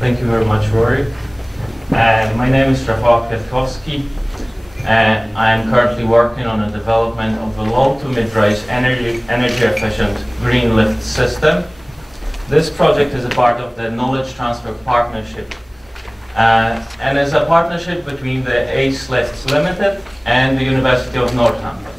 Thank you very much, Rory. Uh, my name is Rafał Kwiatkowski. Uh, I am currently working on the development of a low to mid-rise energy, energy efficient green lift system. This project is a part of the Knowledge Transfer Partnership uh, and is a partnership between the ACE Lifts Limited and the University of Northampton.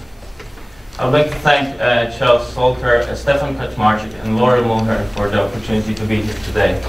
I would like to thank uh, Charles Salter, uh, Stefan Kaczmarczyk, and Laura Mulhern for the opportunity to be here today.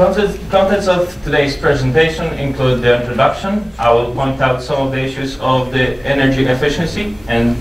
Contents, contents of today's presentation include the introduction. I will point out some of the issues of the energy efficiency and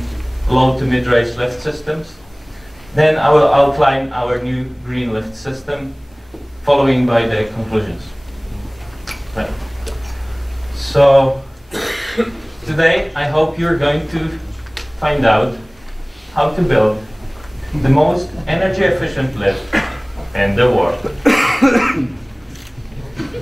low to mid-rise lift systems. Then I will outline our new green lift system, following by the conclusions. Right. So today I hope you're going to find out how to build the most energy efficient lift in the world.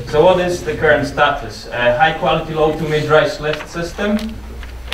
So what is the current status? A high quality low to mid-rise lift system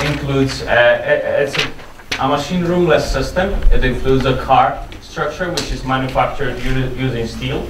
includes, uh, it's a, a, machine roomless system. It includes a car structure which is manufactured using steel.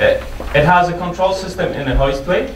Uh, it has a control system in a hoistway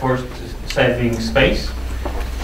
for saving space.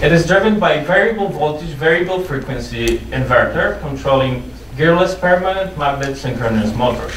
It is driven by variable voltage, variable frequency inverter controlling gearless permanent magnet synchronous motor.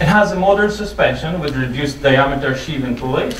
It has a modern suspension with reduced diameter sheave and.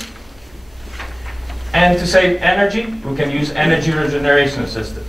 And to save energy, we can use energy regeneration system.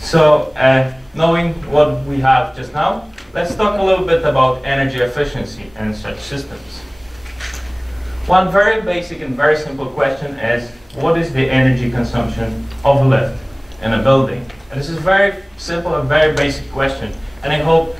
So, uh, knowing what we have just now, let's talk a little bit about energy efficiency in such systems. One very basic and very simple question is, what is the energy consumption of a lift in a building? And this is very simple and very basic question, and I hope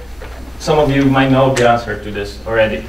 some of you might know the answer to this already.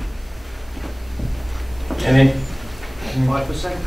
Any? Five percent?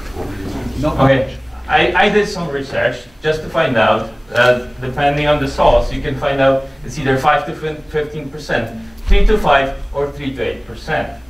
Okay. I, I did some research just to find out that depending on the source, you can find out it's either 5 to 15%, 3 to 5, or 3 to 8%.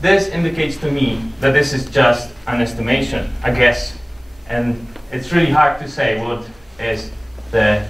This indicates to me that this is just an estimation, a guess, and it's really hard to say what is the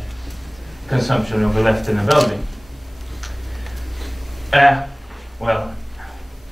consumption of a left in a building. Uh, well,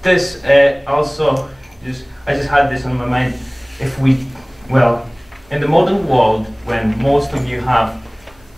this uh, also, just, I just had this on my mind. If we, well, in the modern world, when most of you have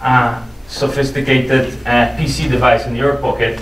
a sophisticated uh, PC device in your pocket,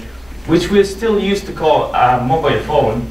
which we still used to call a mobile phone,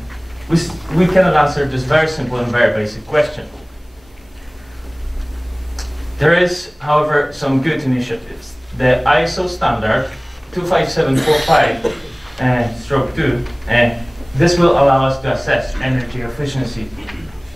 we, we cannot answer this very simple and very basic question. There is, however, some good initiatives. The ISO standard 25745 uh, stroke 2, uh, this will allow us to assess energy efficiency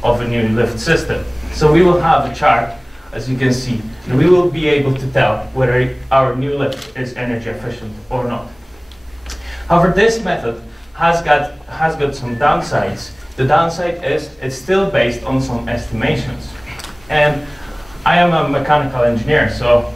of a new lift system. So we will have a chart, as you can see, and we will be able to tell whether our new lift is energy efficient or not. However, this method has got, has got some downsides. The downside is it's still based on some estimations. And I am a mechanical engineer, so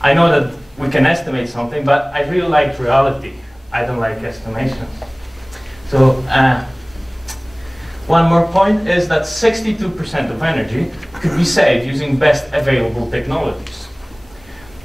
I know that we can estimate something, but I really like reality. I don't like estimations. So uh, one more point is that 62% of energy could be saved using best available technologies.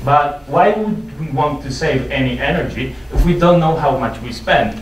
But why would we want to save any energy if we don't know how much we spend?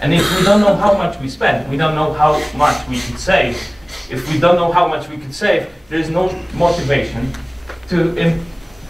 And if we don't know how much we spend, we don't know how much we could save. If we don't know how much we could save, there is no motivation to,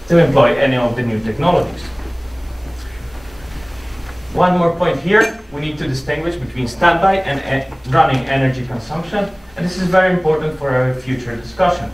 to employ any of the new technologies. One more point here, we need to distinguish between standby and e running energy consumption, and this is very important for our future discussion.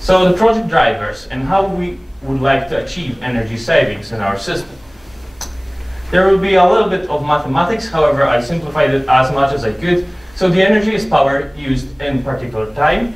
So the project drivers and how we would like to achieve energy savings in our system. There will be a little bit of mathematics, however, I simplified it as much as I could. So the energy is power used in particular time.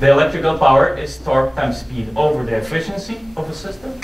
The electrical power is torque times speed over the efficiency of a system.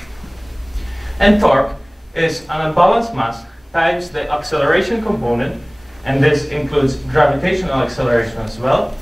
And torque is an unbalanced mass times the acceleration component, and this includes gravitational acceleration as well,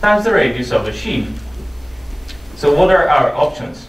times the radius of the sheave. So what are our options?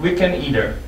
We can either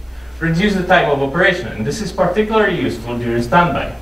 reduce the time of operation, and this is particularly useful during standby.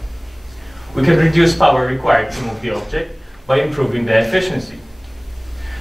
We can reduce power required to move the object by improving the efficiency.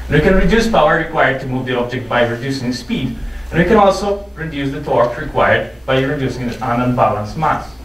We can reduce power required to move the object by reducing speed and we can also reduce the torque required by reducing an unbalanced mass.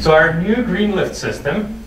So our new green lift system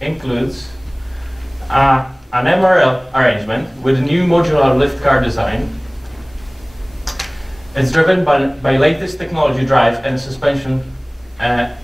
includes uh, an MRL arrangement with a new modular lift car design. It's driven by, by latest technology drive and suspension uh,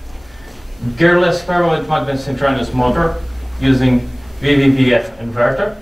gearless permanent magnet synchronous motor using VVVF inverter.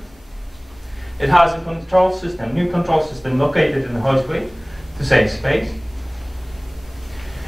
It has a control system, new control system located in the hoistway to save space.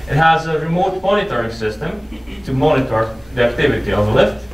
It has a remote monitoring system to monitor the activity of the lift.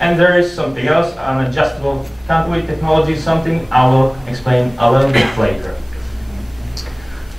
And there is something else, an adjustable counterweight technology, something I will explain a little bit later.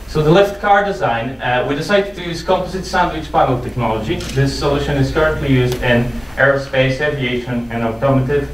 So the lift car design, uh, we decided to use composite sandwich panel technology. This solution is currently used in aerospace, aviation, and automotive.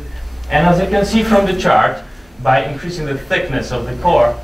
And as you can see from the chart, by increasing the thickness of the core,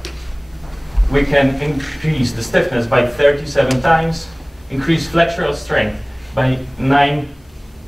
we can increase the stiffness by 37 times, increase flexural strength by 9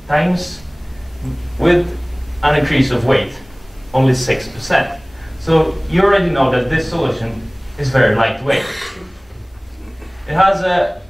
times, with an increase of weight, only 6%. So you already know that this solution is very lightweight. It has a,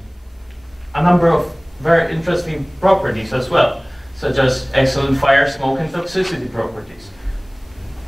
a number of very interesting properties as well, such as excellent fire, smoke, and toxicity properties.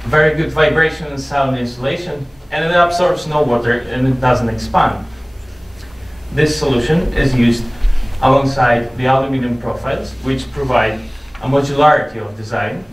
Very good vibration and sound insulation, and it absorbs no water and it doesn't expand. This solution is used alongside the aluminum profiles, which provide a modularity of design.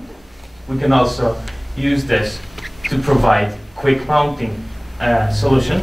We can also use this to provide quick mounting uh, solution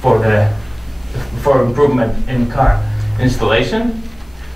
for the for improvement in car installation.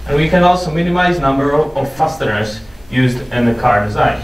And we can also minimize number of, fasteners used in the car design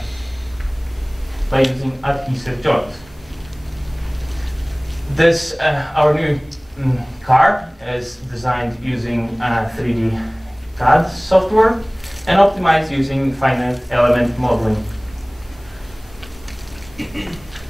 by using adhesive joints. This, uh, our new mm, car is designed using uh, 3D CAD software and optimized using finite element modeling.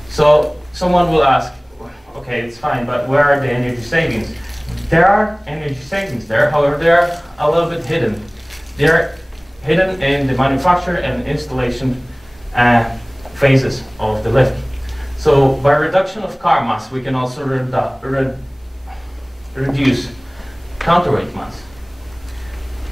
So someone will ask, okay, it's fine, but where are the energy savings? There are energy savings there, however, they are a little bit hidden. They are hidden in the manufacture and installation uh, phases of the lift. So by reduction of car mass, we can also redu re reduce counterweight mass.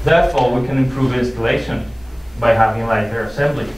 Therefore, we can improve installation by having lighter assembly.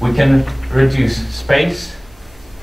We can reduce space,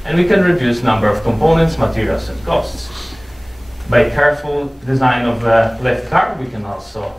and we can reduce number of components, materials, and costs. By careful design of the lift car, we can also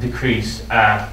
decrease uh,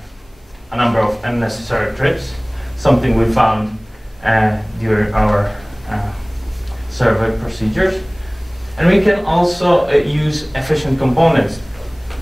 a number of unnecessary trips, something we found uh, during our uh, survey procedures. And we can also uh, use efficient components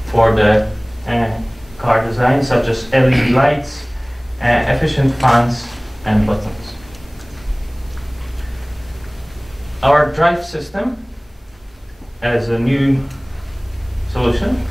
for the uh, car design, such as LED lights, uh, efficient fans, and buttons. Our drive system as a new solution.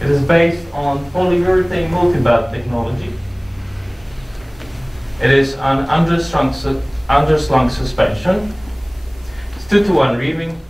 It is based on polyurethane multibelt technology. It is an underslung, su underslung suspension. It's 2 to 1 roping.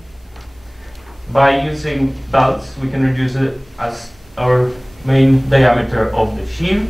By using belts, we can reduce it as our main diameter of the sheave.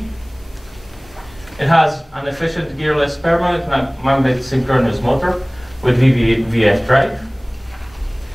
It has an efficient gearless permanent magnet synchronous motor with VVF drive.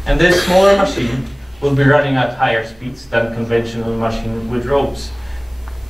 And this smaller machine will be running at higher speeds than conventional machine with ropes.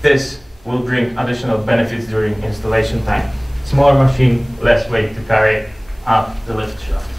This will bring additional benefits during installation time. Smaller machine, less weight to carry up the lift shaft.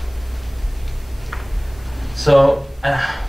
So, uh,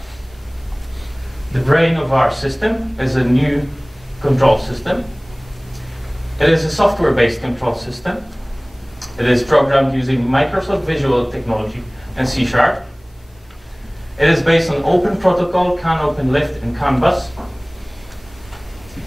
the brain of our system is a new control system. It is a software-based control system. It is programmed using Microsoft Visual Technology and C Sharp. It is based on open protocol, CAN open lift, and CAN bus.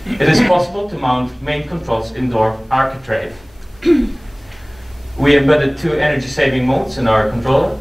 It is possible to mount main controls indoor architrave. we embedded two energy saving modes in our controller.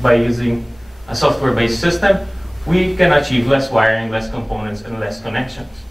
By using a software-based system, we can achieve less wiring, less components, and less connections.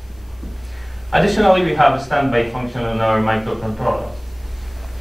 Additionally, we have a standby function in our microcontroller,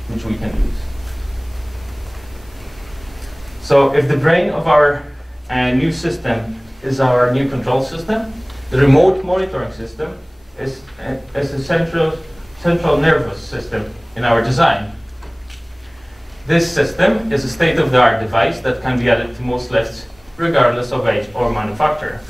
which we can use. So if the brain of our uh, new system is our new control system, the remote monitoring system is, uh, is a central, central nervous system in our design. This system is a state-of-the-art device that can be added to most lifts regardless of age or manufacturer.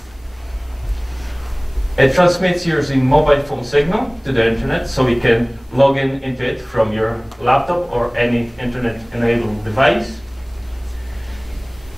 It transmits using mobile phone signal to the internet, so we can log in into it from your laptop or any internet-enabled device.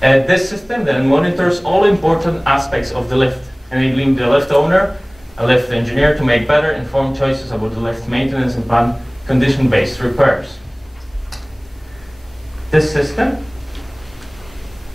Uh, this system then monitors all important aspects of the lift, enabling the lift owner, a lift engineer to make better informed choices about the lift maintenance and plan condition-based repairs. This system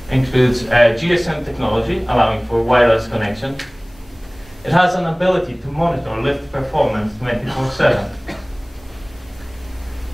includes uh, GSM technology, allowing for wireless connection. It has an ability to monitor lift performance 24-7.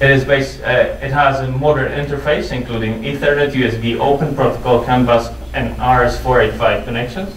It is based, uh, it has a modern interface, including Ethernet, USB, Open Protocol, CAN bus, and RS485 connections.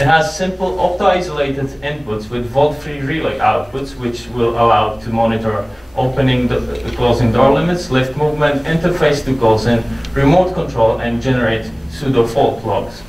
It has simple opto-isolated inputs with volt-free relay outputs, which will allow to monitor opening the, closing door limits, lift movement, interface to calls in, remote control, and generate pseudo fault logs.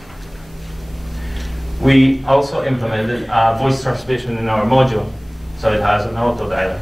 We also implemented a voice transmission in our module, so it has an auto dialer.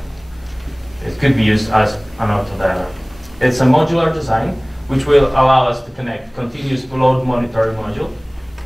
It could be used as an auto dialer. It's a modular design, which will allow us to connect continuous load monitoring module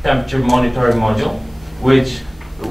temperature monitoring module, which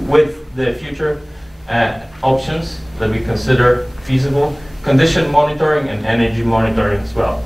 with the future uh, options that we consider feasible, condition monitoring and energy monitoring as well.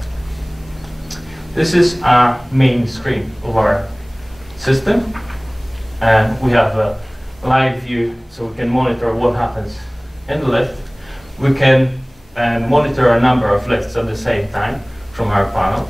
This is our main screen of our system. And we have a live view so we can monitor what happens in the lift. We can uh, monitor a number of lifts at the same time from our panel.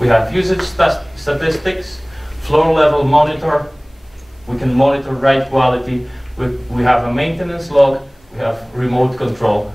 We have usage statistics, floor level monitor. We can monitor ride quality. We, we have a maintenance log. We have remote control.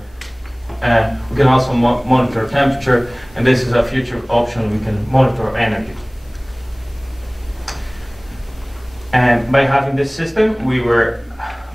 Uh, we can also mo monitor temperature, and this is a future option. We can monitor energy. And by having this system, we were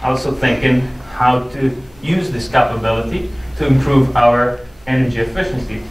also thinking how to use this capability to improve our energy efficiency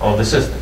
of the system.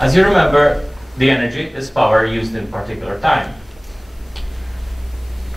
As you remember, the energy is power used in particular time.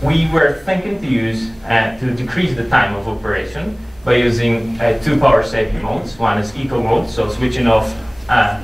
We were thinking to use, uh, to decrease the time of operation by using uh, two power saving modes. One is eco mode, so switching off uh,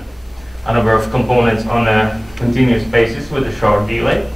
a number of components on a continuous basis with a short delay.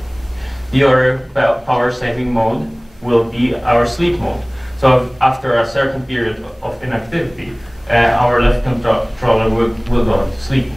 The other power saving mode will be our sleep mode. So after a certain period of inactivity, uh, our lift controller will, will go to sleep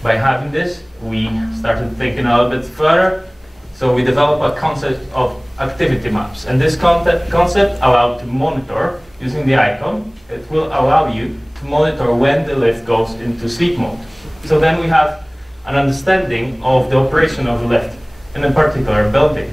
by having this, we started thinking a little bit further. So we developed a concept of activity maps. And this concept, concept allowed to monitor using the icon. It will allow you to monitor when the lift goes into sleep mode. So then we have an understanding of the operation of the lift in a particular building.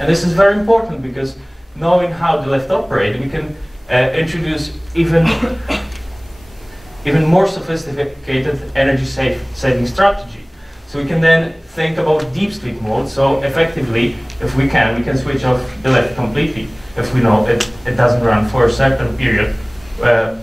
And this is very important because knowing how the lift operates, we can uh, introduce even even more sophisticated energy save, saving strategy. So we can then think about deep sleep mode. So effectively, if we can, we can switch off the lift completely if we know it, it doesn't run for a certain period uh,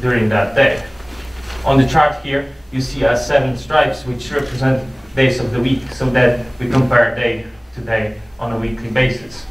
during that day. On the chart here, you see uh, seven stripes which represent days of the week so that we compare day to day on a weekly basis.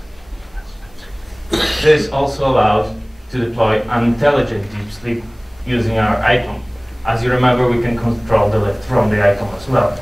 This also allows to deploy an intelligent deep sleep using our icon. As you remember, we can control the lift from the icon as well.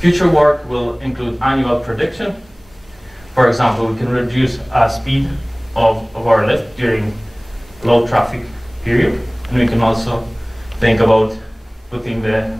Future work will include annual prediction. For example, we can reduce uh, speed of, of our lift during low traffic period. And we can also think about putting the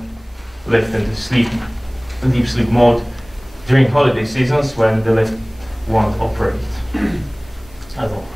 lift into sleep, deep sleep mode during holiday seasons when the lift won't operate at all.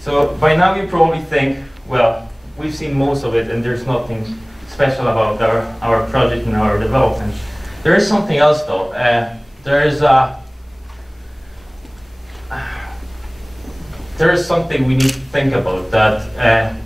so by now you probably think well, we've seen most of it and there's nothing special about our, our project and our development. There is something else though. Uh, there is a, there is something we need to think about that uh,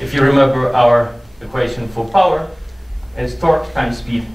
if you remember our equation for power is torque times speed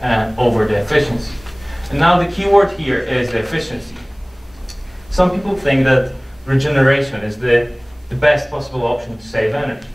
uh, over the efficiency. And now the key word here is the efficiency. Some people think that regeneration is the the best possible option to save energy.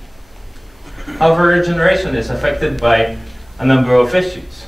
However, regeneration is affected by a number of issues.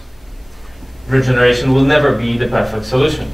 Regeneration will never be the perfect solution.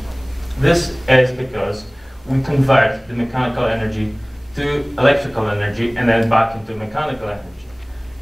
This is because we convert the mechanical energy to electrical energy and then back into mechanical energy.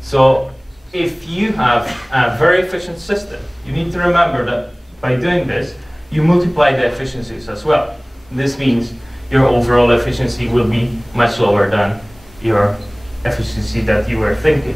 So if you have a very efficient system, you need to remember that by doing this, you multiply the efficiencies as well. This means your overall efficiency will be much lower than your efficiency that you were thinking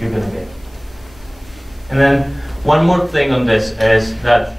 you're going to get. And then one more thing on this is that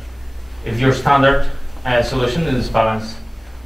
if your standard uh, solution is balanced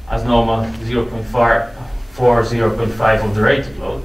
as normal 0.4 for 0.5 of the rated load,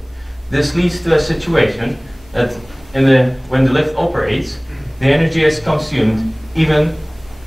this leads to a situation that in the, when the lift operates, the energy is consumed even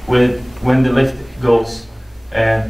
with, when the lift goes uh,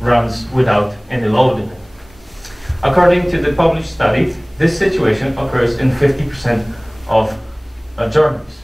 runs without any load in it. According to the published studies, this situation occurs in 50% of uh, journeys.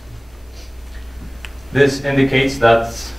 This indicates that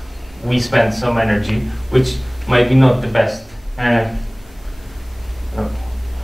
we spend some energy, which might be not the best. Uh,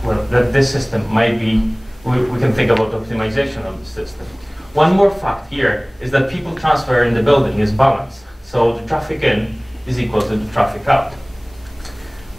well, that this system might be, we, we can think about optimization of the system. One more fact here is that people transfer in the building is balanced. So the traffic in is equal to the traffic out.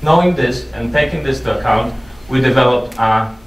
Knowing this and taking this to account, we developed a,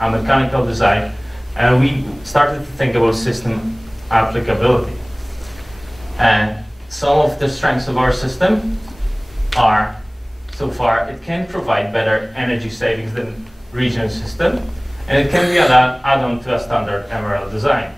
a mechanical design and we started to think about system applicability. And some of the strengths of our system are, so far, it can provide better energy savings than regen system, and it can be an add-on to a standard MRL design.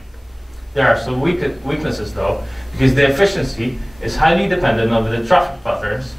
There are some weaknesses though, because the efficiency is highly dependent on the traffic patterns,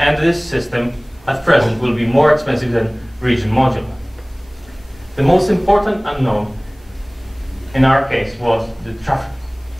and this system at present will be more expensive than regen module. The most important unknown in our case was the traffic,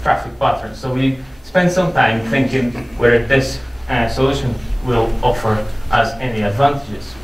traffic pattern. So we spent some time thinking whether this uh, solution will offer us any advantages.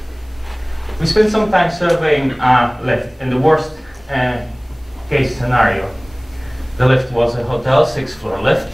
We spent some time surveying a lift in the worst uh, case scenario. The lift was a hotel, six floor lift.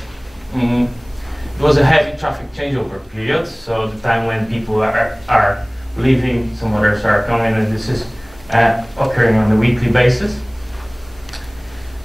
Mm. It was a heavy traffic changeover period, so the time when people are, are leaving, some others are coming, and this is uh, occurring on a weekly basis.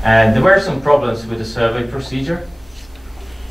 And there were some problems with the survey procedure.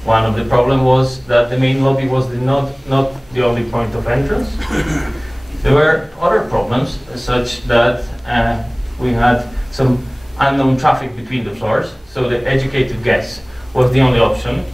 One of the problems was that the main lobby was the not, not the only point of entrance. there were other problems, such that uh, we had some unknown traffic between the floors, so the educated guess was the only option.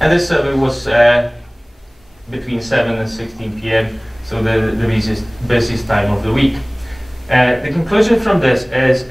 And this survey was uh, between 7 and 16 p.m., so the, the busiest, busiest time of the week. Uh, the conclusion from this is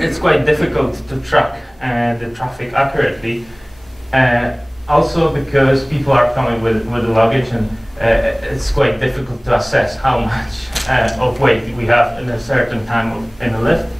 it's quite difficult to track uh, the traffic accurately. Also because people are coming with, with luggage and uh, it's quite difficult to assess how much uh, of weight we have in a certain time of, in a lift.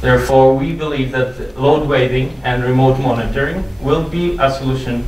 Therefore, we believe that load weighting and remote monitoring will be a solution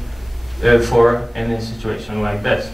uh, for any situation like this.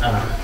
Uh,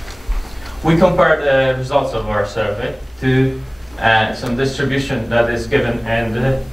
we compared the results of our survey to uh, some distribution that is given in the,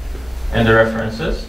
in the references,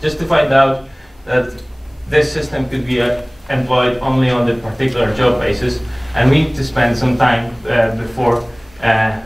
just to find out that this system could be uh, employed only on the particular job basis, and we need to spend some time uh, before uh,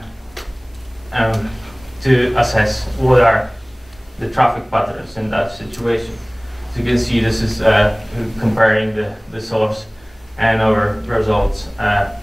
um, to assess what are the traffic patterns in that situation. As you can see this is uh, comparing the, the source and our results. Uh,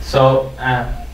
so uh,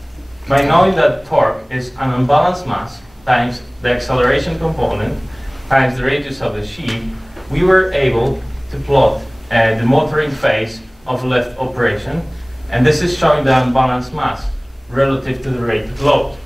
by knowing that torque is an unbalanced mass times the acceleration component times the radius of the sheave, we were able to plot uh, the motoring phase of lift operation, and this is showing the unbalanced mass relative to the rated load.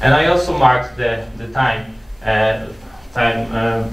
And I also marked the, the time, uh, time uh,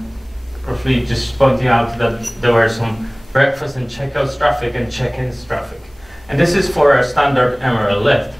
roughly just pointing out that there were some breakfast and checkouts traffic and check-ins traffic. And this is for a standard MRL lift.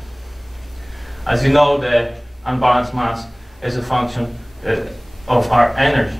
As you know, the unbalanced mass is a function uh, of our energy.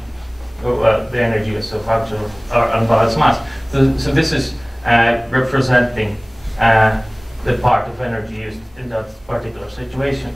Uh, the energy is a function of our unbalanced mass. So, so this is uh, representing uh, the part of energy used in that particular situation.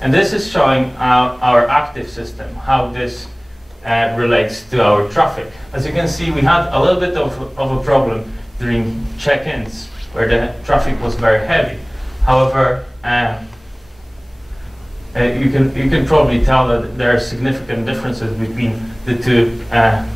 And this is showing our, our active system, how this uh, relates to our traffic. As you can see, we had a little bit of, of a problem during check-ins where the traffic was very heavy. However, uh, uh, you can you can probably tell that there are significant differences between the two uh,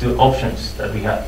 two options that we have.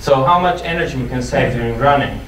So how much energy we can save during running?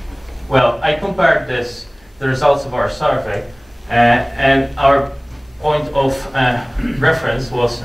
Well, I compared this the results of our survey and our point of uh, reference was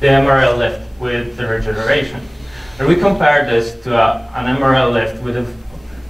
the MRL lift with the regeneration. And we compared this to a, an MRL lift with a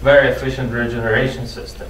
very efficient regeneration system.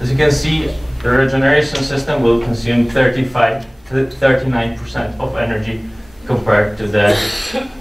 As you can see, the regeneration system will consume 35 to 39% of energy compared to the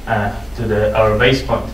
uh, to the our base point.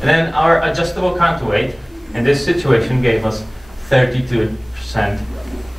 And then our adjustable counterweight in this situation gave us 32%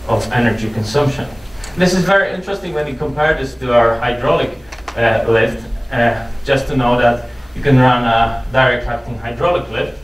of energy consumption. This is very interesting when you compare this to our hydraulic uh, lift, uh, just to know that you can run a direct acting hydraulic lift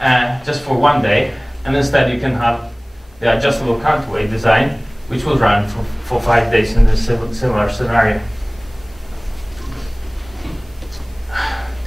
uh, just for one day, and instead you can have the adjustable counterweight design, which will run for, for five days in a similar scenario.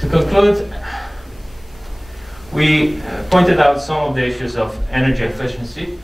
To conclude, we pointed out some of the issues of energy efficiency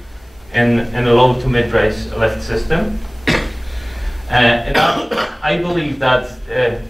in, in a low to mid-race lift system. Uh, and I, I, believe that uh,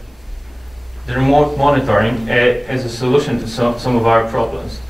the remote monitoring uh, is a solution to some, some of our problems.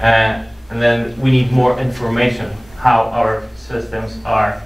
Uh, and then we need more information how our systems are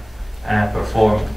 uh, performed.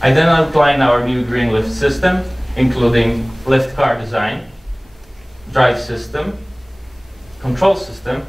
I then outline our new green lift system, including lift car design, drive system, control system,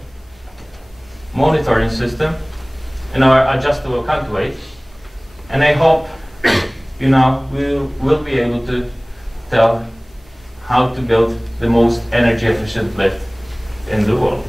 monitoring system, and our adjustable counterweight. And I hope, you know, we'll, we'll be able to tell how to build the most energy efficient lift in the world.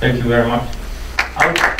Thank you very much.